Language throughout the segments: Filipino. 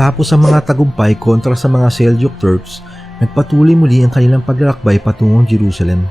Matapos ang mga tagumpay kontra sa mga Seljuk Turks, nagpatuloy muli ang kanilang paglalakbay patungong Jerusalem.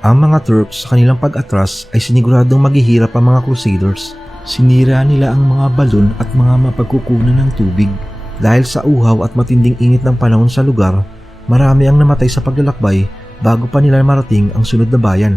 Ang mga Turks sa kanilang pag-atras ay siniguradong maghihirap ang mga Crusaders. Sinira nila ang mga balon at mga mapagkukunan ng tubig. Dahil sa uhaw at matinding init ng panahon sa lugar, marami ang namatay sa paglalakbay bago pa nila marating ang sunod na bayan.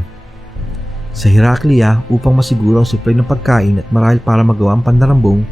Sa Heraklia, upang masiguro ang supply ng pagkain at marahil para magawa ang pandarambong,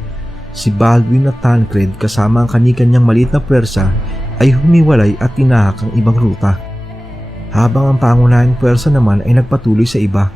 si Baldwin at Tancred kasama ang kanikanyang maliit na pwersa ay humiwalay at tinahak ang ibang ruta. Habang ang pangunahing pwersa naman ay nagpatuloy sa iba.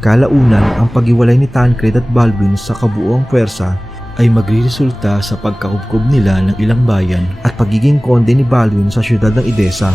Kalaunan, ang paghiwalay ni Tancred at Baldwin sa kabuoang pwersa ay magriresulta sa pagkakubkob nila ng ilang bayan at pagiging konde ni Baldwin sa siyudad ng Edessa,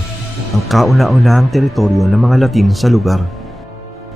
ang kauna-unahang teritoryo ng mga Latin sa lugar.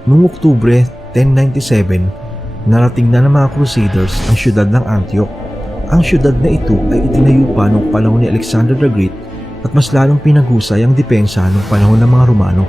Noong Oktubre 1097, narating na ng mga Crusaders ang siyudad ng Antioch. Ang siyudad na ito ay itinayo pa noong panahon ni Alexander the Great at mas lalong pinaghusay ang depensa noong panahon ng mga Romano.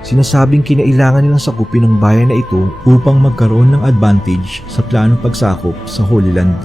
Sinasabing kinailangan nilang sakupin ang bayan na ito upang magkaroon ng advantage sa planong pagsakop sa Holy Land.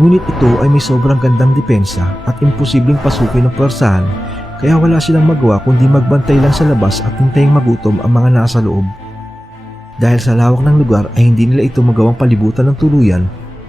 Ngunit ito ay may sobrang gandang depensa at imposibleng pasukin ng pwersahan kaya wala silang magawa kundi magbantay lang sa labas at hintayang magutom ang mga nasa loob. Dahil sa lawak ng lugar ay hindi nila ito magawang palibutan ng tuluyan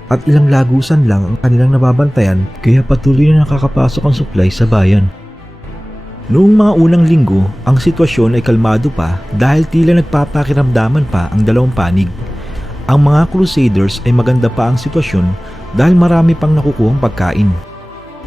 at ilang lagusan lang ang kanilang nababantayan kaya patuloy na nakakapasok ang supply sa bayan. Noong mga unang linggo, ang sitwasyon ay kalmado pa dahil tila nagpapakiramdaman pa ang dalawang panig. Ang mga Crusaders ay maganda pa ang sitwasyon dahil marami pang nakukuhang pagkain.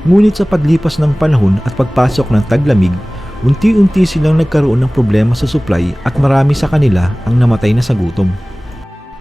Ngunit sa paglipas ng panahon at pagpasok ng taglamig, unti-unti silang nagkaroon ng problema sa supply at marami sa kanila ang namatay na sa gutom.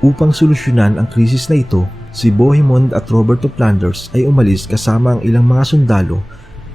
Upang solusyonan ang krisis na ito, si Bohemond at Robert of Flanders ay umalis kasama ang ilang mga sundalo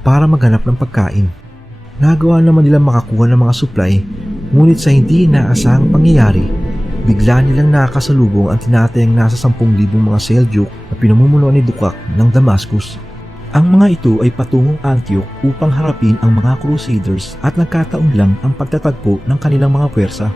para maghanap ng pagkain. Nagawa naman nila makakuha ng mga supply, ngunit sa hindi inaasahang pangyayari, bigla nilang nakakasalubong ang tinatayang nasa 10,000 mga Seljuk na pinamumunuan ni Dukak ng Damascus. Ang mga ito ay patungong Antioch upang harapin ang mga Crusaders at nagkataon lang ang pagtatagpo ng kanilang mga pwersa.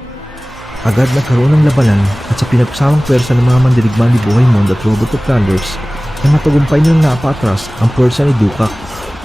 Agad nagkaroon ng labanan at sa pinagsamang pwersa ng mga mandirigma ni Bohemond at Robert of Flanders ay matagumpay nilang napaatras ang pwersa ni Dukak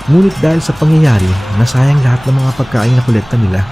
Ngunit dahil sa pangyayari, nasayang lahat ng mga pagkain na kolekta nila.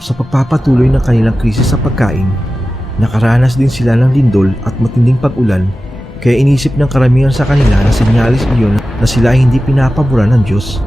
Sa pagpapatuloy ng kanilang krisis sa pagkain, nakaranas din sila ng lindol at matinding pag-ulan kaya inisip ng karamihan sa kanila na sinyalis iyon na sila ay hindi pinapaboran ng Diyos.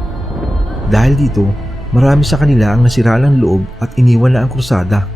Dahil dito, marami sa kanila ang nasira ng loob at iniwan na ang krusada.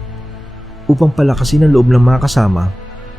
Upang palakasin ang loob ng mga kasama,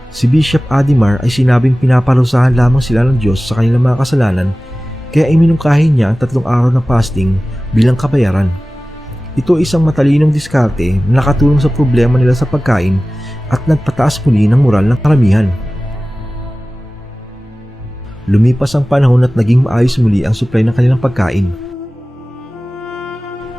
si Bishop Adimar ay sinabing pinaparusahan lamang sila ng Diyos sa kanilang mga kasalanan kaya iminungkahi niya ang tatlong araw ng fasting bilang kabayaran. Ito ay isang matalinong diskarte na nakatulong sa problema nila sa pagkain at nagpataas muli ng moral ng karamihan. Lumipas ang panahon at naging maayos muli ang supply ng kanilang pagkain.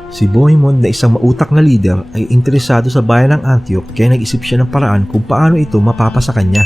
Si Bohemond na isang mautak na leader ay interesado sa bayan ng Antioch kaya nag-isip siya ng paraan kung paano ito mapapa sa kanya.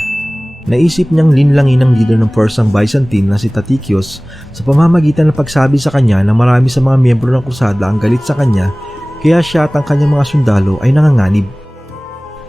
Naisip niyang linlangin ang leader ng Persang Byzantine na si Tatikios sa pamamagitan ng pagsabi sa kanya na marami sa mga miyembro ng krusada ang galit sa kanya kaya siya at ang kanyang mga sundalo ay nanganganib.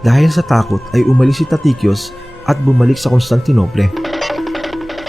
Dahil sa takot ay umalis si Tatikios at bumalik sa Constantinople.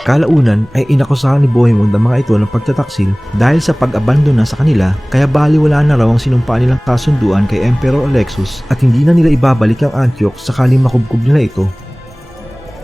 Kalaunan ay inakusahan ni Bohemond ang mga ito ng pagtataksil dahil sa pag-abandona sa kanila kaya baliwala na raw ang sinumpa nilang kasunduan kay Emperor Alexus at hindi na nila ibabalik ang Antioch sakaling makubkob nila ito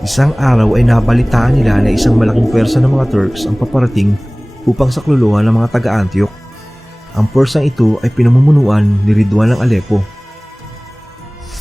Isang araw ay nabalitaan nila na isang malaking pwersa ng mga Turks ang paparating upang sakluluhan ng mga taga-Antioch. Ang pwersang ito ay pinamumunuan ni Ridwan ng Aleppo.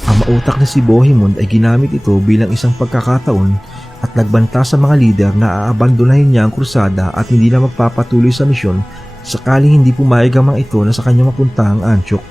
Ang mautak na si Bohemond ay ginamit ito bilang isang pagkakataon at nagbanta sa mga lider na aabandonahin niya ang krusada at hindi na magpapatuloy sa misyon sakaling hindi pumayag ang mga ito na sa kanyang mapunta ang Antioch.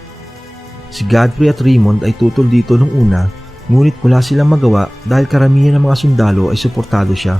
Si Godfrey at Raymond ay tutol dito nung una Ngunit wala silang magawa dahil karamihan ng mga sundalo ay suportado siya.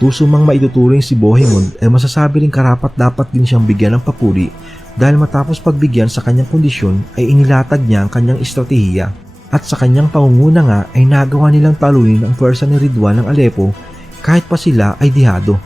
Tuso mang maituturing si Bohemond ay masasabi rin karapat dapat din siyang bigyan ng papuri dahil matapos pagbigyan sa kanyang kondisyon ay inilatag niya ang kanyang estratehiya at sa kanyang pangunguna nga ay nagawa nilang talunin ang pwersa ni Ridwan ng Aleppo kahit pa sila ay dihado.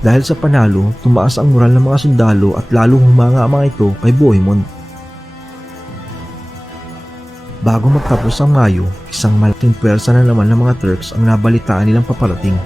Dahil sa panalo, tumaas ang moral ng mga sundalo at lalong humanga ang mga ito kay Bohemond. Bago magtapos ang Mayo, isang malaking pwersa na naman ng mga Turks ang nabalitaan nilang paparating.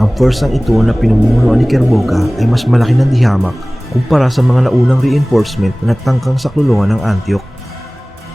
ang forsang ito na pinamumunuan ni Kerboga ay mas malaki ng dihamak kumpara sa mga naunang reinforcement na nagtangkang sa ng Antioch.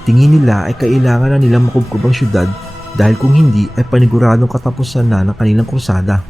Tingin nila ay kailangan na nilang makubkob ang syudad dahil kung hindi ay paniguradong katapusan na ng kanilang krusada.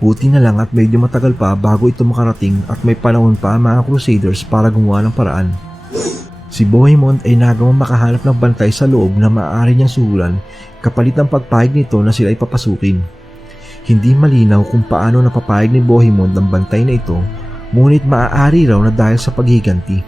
Buti na lang at medyo matagal pa bago ito makarating at may panahon pa ang mga crusaders para gumawa ng paraan. Si Bohemond ay nagawang makahanap ng bantay sa loob na maaari niyang suhulan kapalit ng pagpahig nito na sila ay papasukin. Hindi malinaw kung paano napapayag ni Bohemond ang bantay na ito ngunit maaari raw na dahil sa paghiganti.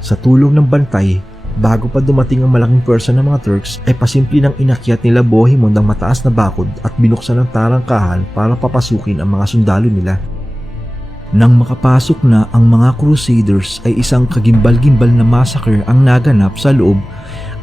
Sa tulong ng bantay, bago pa dumating ang malaking pwersa ng mga Turks ay pasimple ng inakyat nila Bohemond ang mataas na bakod at binuksan ang tarangkahan para papasukin ang mga sundalo nila. Nang makapasok na ang mga Crusaders ay isang kagimbal-gimbal na massacre ang naganap sa loob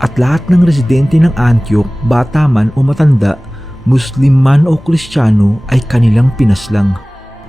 at lahat ng residente ng Antioch, bata man o matanda, Muslim man o Kristiyano ay kanilang pinaslang.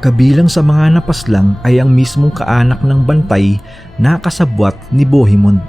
Kabilang sa mga napaslang ay ang mismong kaanak ng bantay na kasabwat ni Bohemond.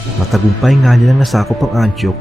Matagumpay nga nilang nasakop ang Antioch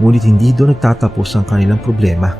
ngunit hindi doon nagtatapos ang kanilang problema.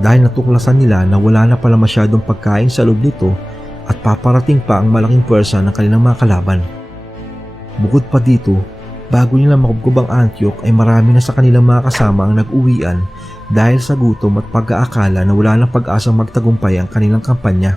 Dahil natuklasan nila na wala na pala masyadong pagkain sa loob nito at paparating pa ang malaking pwersa ng kanilang mga kalaban. Bukod pa dito, bago nila makubkob ang Antioch ay marami na sa kanilang mga kasama ang nag-uwian dahil sa gutom at pag-aakala na wala nang pag-asang magtagumpay ang kanilang kampanya.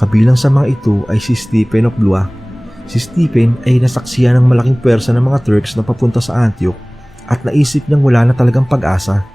Kabilang sa mga ito ay si Stephen of Blois. Si Stephen ay nasaksiyan ng malaking pwersa ng mga Turks na papunta sa Antioch at naisip niyang wala na talagang pag-asa.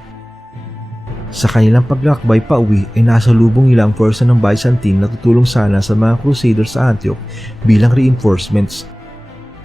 Sa kanilang paglakbay pa uwi ay nasa lubong nila ang pwersa ng Byzantine na tutulong sana sa mga Crusaders sa Antioch bilang reinforcements.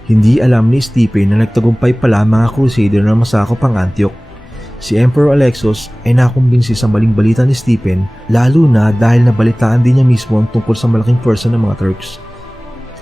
Hindi alam ni Stephen na nagtagumpay pala mga Crusader na masakop ang Antioch. Si Emperor Alexos ay nakumbinsi sa maling balita ni Stephen lalo na dahil nabalitaan din niya mismo ang tungkol sa malaking pwersa ng mga Turks.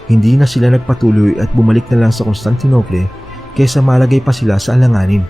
Hindi na sila nagpatuloy at bumalik na lang sa Constantinople kaysa malagay pa sila sa alanganin.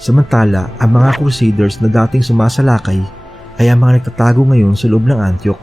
Samantala, ang mga Crusaders na dating sumasalakay ay ang mga nagtatago ngayon sa loob ng Antioch.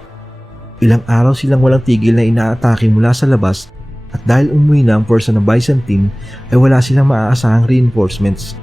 Ilang araw silang walang tigil na inaatake mula sa labas at dahil umuwi na ang pwersa ng Byzantine ay wala silang maaasahang reinforcements.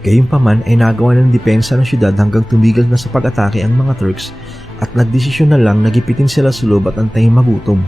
Gayunpaman ay nagawa ng depensa ng syudad hanggang tumigil na sa pag-atake ang mga Turks at nagdesisyon na lang nagipitin sila sa loob at antayin magutom.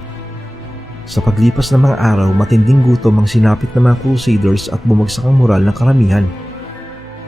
Sa paglipas ng mga araw, matinding gutom ang sinapit ng mga Crusaders at bumagsak ang moral ng karamihan.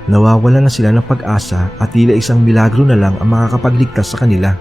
Nawawala na sila ng pag-asa at tila isang milagro na lang ang makakapagligtas sa kanila.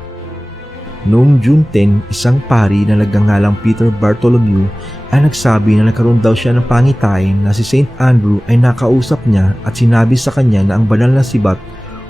Noong June 10, isang pari na nagngangalang Peter Bartholomew ay nagsabi na nagkaroon daw siya ng pangitain na si St. Andrew ay nakausap niya at sinabi sa kanya na ang banal na sibat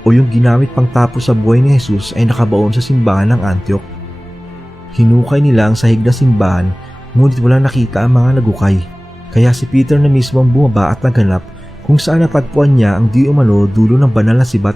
o yung ginamit pang tapos sa buhay ni Jesus ay nakabaon sa simbahan ng Antioch. Hinukay nila ang sahig na simbahan ngunit wala nakita ang mga nagukay. Kaya si Peter na mismo ang bumaba at naghanap kung saan natagpuan niya ang di umano dulo ng banal na sibat.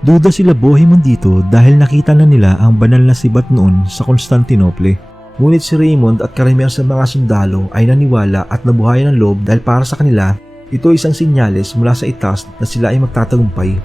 Duda sila Bohemond dito dahil nakita na nila ang banal na sibat noon sa Constantinople. Ngunit si Raymond at karamihan sa mga sundalo ay naniwala at nabuhayan ng loob dahil para sa kanila, ito ay isang sinyales mula sa itaas na sila ay magtatagumpay.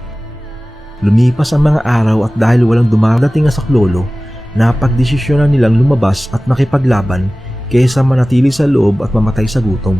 Lumipas ang mga araw at dahil walang dumarating na saklolo, napagdesisyon na nilang lumabas at makipaglaban kaysa manatili sa loob at mamatay sa gutom.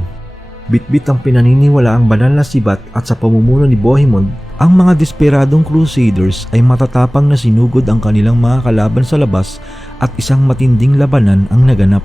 Bitbit ang pinaniniwala ang banal na sibat at sa pamumuno ni Bohemond, ang mga desperadong crusaders ay matatapang na sinugod ang kanilang mga kalaban sa labas at isang matinding labanan ang naganap.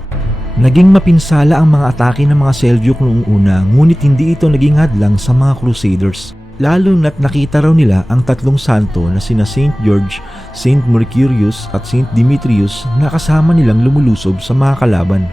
Naging mapinsala ang mga atake ng mga Seljuk noong una ngunit hindi ito naging hadlang sa mga crusaders. Lalo na't nakita raw nila ang tatlong santo na sina St. George, St. Mercurius at St. Demetrius na kasama nilang lumulusob sa mga kalaban.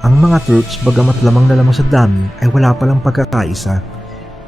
Ang mga Turks bagamat lamang na lamang sa dami ay wala palang pagkakaisa.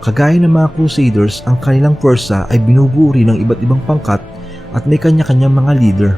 Kagaya ng mga Crusaders, ang kanilang pwersa ay binubuo rin ng iba't ibang pangkat at may kanya-kanyang mga leader.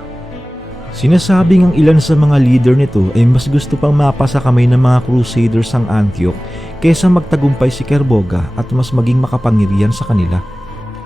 Sinasabing ang ilan sa mga leader nito ay mas gusto pang mapa sa kamay ng mga Crusaders ang Antioch kaysa magtagumpay si Kerboga at mas maging makapangyarihan sa kanila.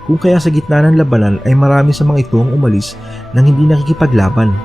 Kung kaya sa gitna ng labanan ay marami sa mga ito ang umalis nang hindi nakikipaglaban.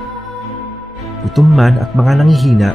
Gutom man at mga nangihina,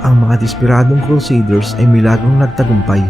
ang mga desperadong Crusaders ay milagrong nagtagumpay.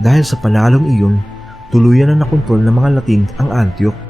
Dahil sa panalong iyon, tuluyan na nakontrol ng mga Latin ang Antioch.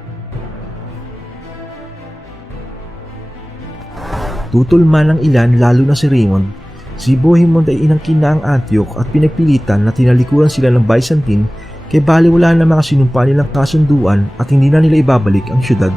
Tutol man ang ilan lalo na si Raymond, si Bohemond ay inangkin na ang Antioch at pinagpilitan na tinalikuran sila ng Byzantine kay baliwala na mga sinumpa nilang kasunduan at hindi na nila ibabalik ang syudad.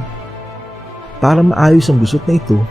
Para maayos ang gusot na ito,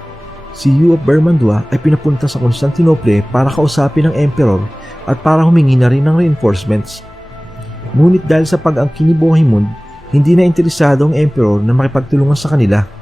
si Yu of Bermandua ay pinapunta sa Constantinople para kausapin ang emperor at para humingi na rin ng reinforcements. Ngunit dahil sa pag-angkin ni Bohemond, hindi na interesado ang emperor na makipagtulungan sa kanila.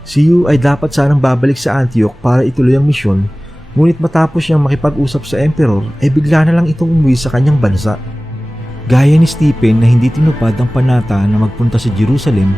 Si Yu ay dapat sanang babalik sa Antioch para ituloy ang misyon, ngunit matapos niyang makipag-usap sa emperor ay bigla na lang itong umuwi sa kanyang bansa. Gaya ni Stephen na hindi tinupad ang panata na magpunta sa Jerusalem,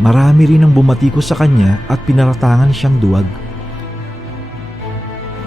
marami rin ang bumatikos sa kanya at pinaratangan siyang duwag.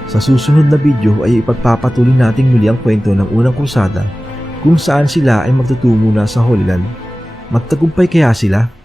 Sa susunod na video ay ipagpapatuloy nating muli ang kwento ng unang krusada kung saan sila ay magtutungo na sa Holy Land. Magtagumpay kaya sila?